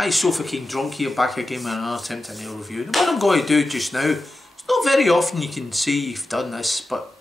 Hi, Sofa King Drunk here, back again with another attempt at nail review. And what I'm going to do just now, it's not very often you can see you've done this, but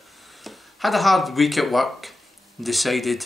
had a hard week at work and decided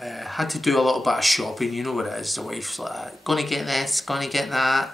uh, had to do a little bit of shopping, you know what it is, the wife's like, gonna get this, gonna get that.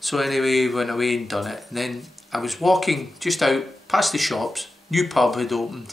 So anyway, went away and done it. And then I was walking just out past the shops, new pub had opened,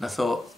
and I thought,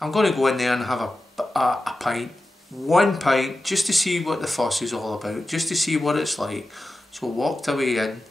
I'm to go in there and have a, a, a pint, one pint, just to see what the fuss is all about, just to see what it's like. So walked away in,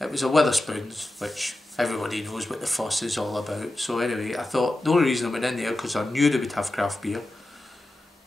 it was a Wetherspoons, which everybody knows what the fuss is all about. So anyway, I thought the only reason I went in there because I knew they would have craft beer.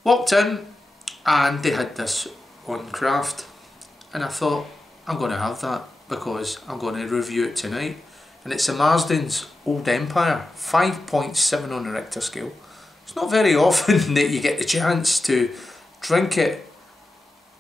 Walked in and they had this on craft and I thought I'm going to have that because I'm going to review it tonight and it's a Marston's Old Empire 5.7 on the Richter scale. It's not very often that you get the chance to drink it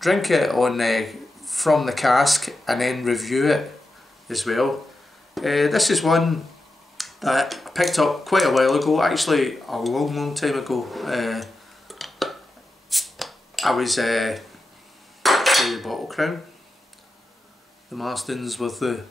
drink it on uh, from the cask and then review it as well. Uh, this is one that I picked up quite a while ago, actually a long long time ago. Uh, I was uh, the bottle crown. The Marston's with the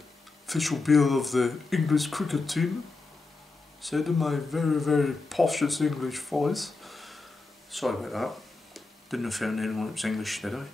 official beer of the English cricket team. Said in my very, very poshest English voice. Sorry about that. Didn't offend anyone that was English, did I?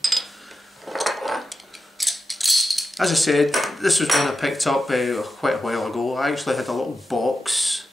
As I said, this was one I picked up uh, quite a while ago. I actually had a little box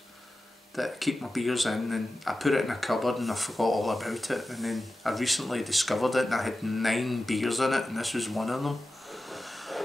that I keep my beers in and I put it in a cupboard and I forgot all about it and then I recently discovered it and I had nine beers in it and this was one of them.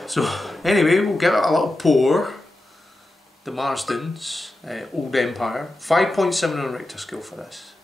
So anyway, we'll give it a little pour. The Marston's uh, Old Empire, 5.7 on Richter scale for this.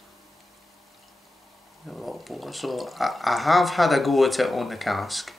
A pour. So I, I have had a go at it on the cask.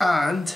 And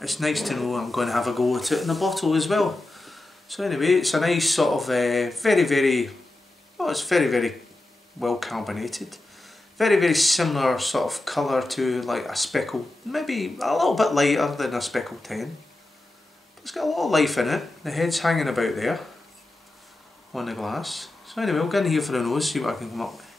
it's nice to know I'm going to have a go at it in the bottle as well. So anyway, it's a nice sort of uh, very, very, well it's very, very well carbonated. Very, very similar sort of colour to like a speckle, maybe a little bit lighter than a Speckled Hen. But it's got a lot of life in it. The head's hanging about there on the glass. So anyway, we'll get in here for the nose, see what I can come up with.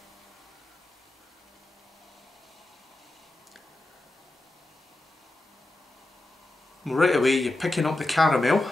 right away you're picking up the caramel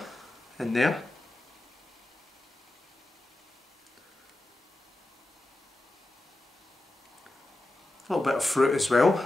in there. A little bit of fruit as well.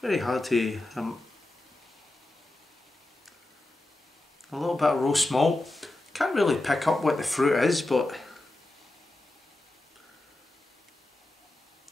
Very hard to um, a little bit of roast malt. Can't really pick up what the fruit is but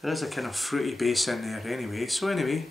there is a kind of fruity base in there anyway. So anyway,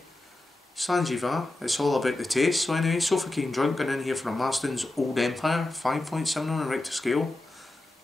Slàinte mhath, it's all about the taste. So anyway, Sofa King Drunk and in here from Marston's Old Empire, 5.7 on a Richter scale.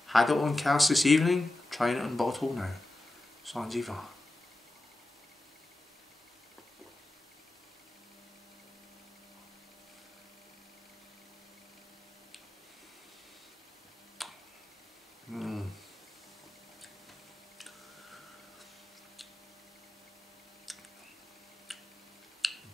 Had it on cast this evening, trying it on bottle now. Slàinte mhath.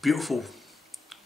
Beautiful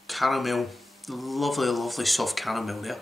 caramel, lovely, lovely soft caramel there.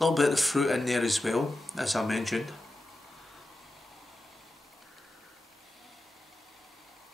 A little bit of fruit in there as well, as I mentioned.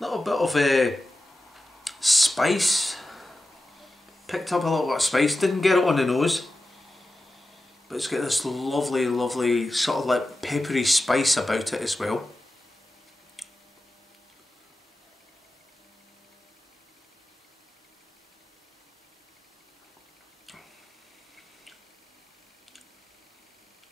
A little bit of a uh, spice. Picked up a little bit of spice, didn't get it on the nose. But it's got this lovely, lovely sort of like peppery spice about it as well.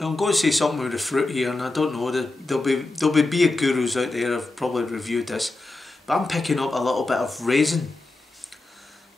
I'm going to say something with the fruit here, and I don't know. There'll be there'll be beer gurus out there have probably reviewed this, but I'm picking up a little bit of raisin.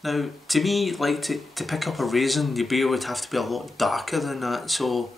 Now, to me, like to, to pick up a raisin, your beer would have to be a lot darker than that. So,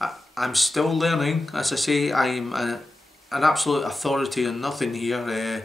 I, I'm still learning. As I say, I'm a, an absolute authority on nothing here. Uh,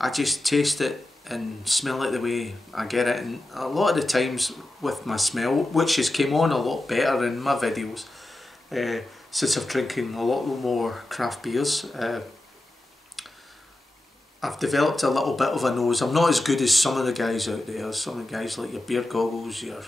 I just taste it and smell it the way I get it, and a lot of the times with my smell, which has came on a lot better in my videos uh, since I've drinking a lot more craft beers. Uh, I've developed a little bit of a nose. I'm not as good as some of the guys out there. Some of the guys like your Beard Goggles, your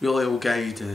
Real Ale Guide, uh,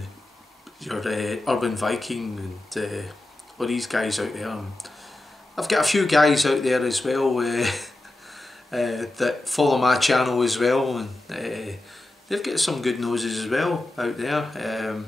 your uh, Urban Viking and uh, of these guys out there. And I've got a few guys out there as well uh, uh, that follow my channel as well and uh, they've got some good noses as well out there. Um,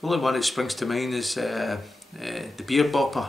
the only one that springs to mind is uh, uh, the Beer Bopper.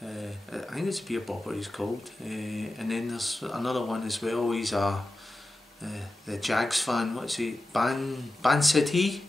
Uh, I think it's Beer Bopper he's called. Uh, and then there's another one as well, he's a uh, the Jags fan, what's he, Ban, Ban City?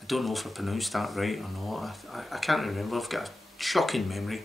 I don't know if I pronounced that right or not, I, I, I can't remember, I've got a shocking memory.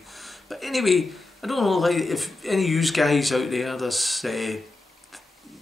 But anyway, I don't know like if any of you guys out there, there's uh,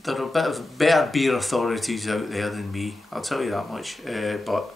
there are a bit of better beer authorities out there than me, I'll tell you that much. But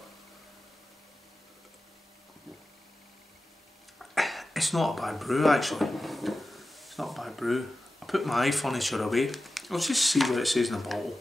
it's not a bad brew actually. It's not a bad brew. I put my furniture away. Let's just see what it says in the bottle.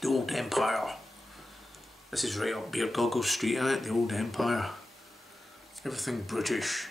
The Old Empire. This is right up Beergoggle Street, isn't it? The Old Empire. Everything British.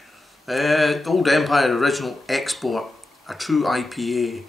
Uh, the Old Empire Original Export, a true IPA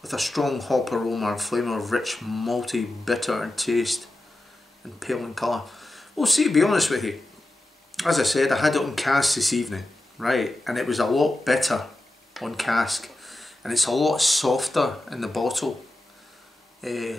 with a strong hop aroma and flavour of rich, malty, bitter taste and pale in colour. Well, see, to be honest with you, as I said, I had it on cask this evening, right, and it was a lot better on cask, and it's a lot softer in the bottle. Uh,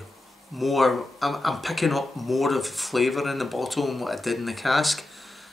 more, I'm, I'm picking up more of the flavour in the bottle than what I did in the cask.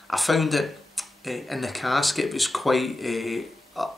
I found it uh, in the cask it was quite a, a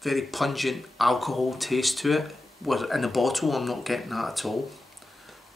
very pungent alcohol taste to it where in the bottle I'm not getting that at all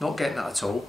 not getting that at all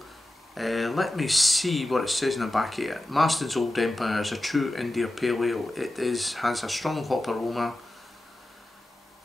uh, let me see what it says in the back here. Marston's Old Empire is a true India Pale Ale. It is has a strong hop aroma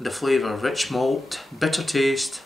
the flavour rich malt bitter taste.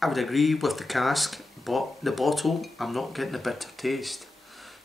I would agree with the cask but the bottle I'm not getting the bitter taste.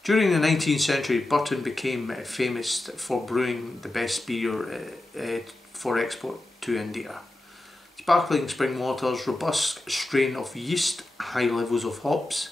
During the 19th century, Burton became uh, famous for brewing the best beer uh, uh, for export to India. Sparkling spring waters, robust strain of yeast, high levels of hops,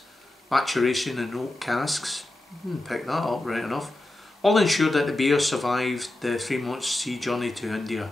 maturation in oak casks, hmm, pick that up right enough, all ensured that the beer survived the three month sea journey to India.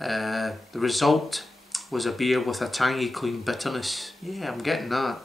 Uh, the result was a beer with a tangy clean bitterness, yeah I'm getting that,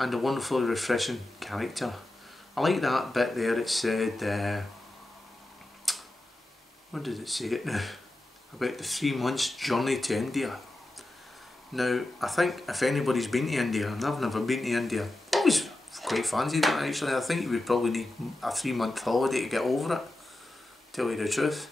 and a wonderfully refreshing character. I like that bit there it said, uh, what did it say it now? About the three months journey to India. Now, I think if anybody's been to India, and I've never been to India, I always quite fancied that actually. I think you would probably need a three month holiday to get over it, tell you the truth.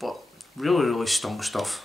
But really, really stunk stuff.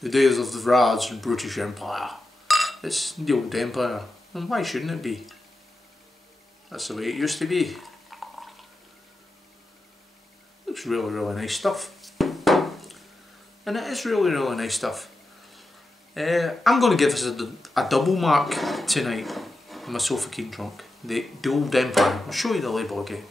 The days of the Raj and British Empire. It's the old empire, and why shouldn't it be? That's the way it used to be. Looks really, really nice stuff. And it is really, really nice stuff. Uh, I'm going to give this a, a double mark tonight my Sofa King Drunk. The, the Old Empire. I'll show you the label again.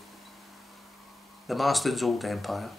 The Marston's Old Empire.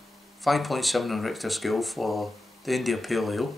5.7 on Richter scale for the India Pale Ale.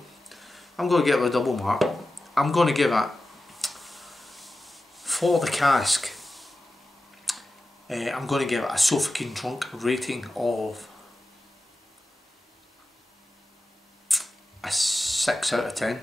I'm going to give it a double mark. I'm going to give it for the cask uh, I'm going to give it a Sofa King Drunk rating of a 6 out of 10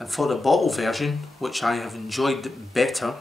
and for the bottle version which I have enjoyed better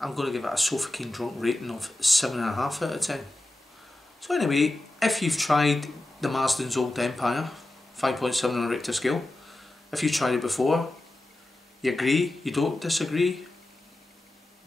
I'm going to give it a Sofa King Drunk rating of 7.5 out of 10 so anyway if you've tried the Marston's Old Empire 5.7 on a Richter scale if you've tried it before you agree, you don't disagree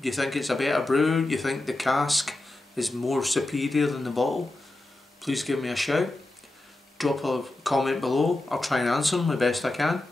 you think it's a better brew? You think the cask is more superior than the bottle? Please give me a shout. Drop a comment below. I'll try and answer them the best I can.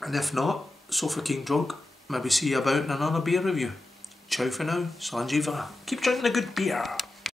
And if not, Sofa King Drunk, maybe see you about in another beer review. Ciao for now, Slàinte mhath. Keep drinking a good beer.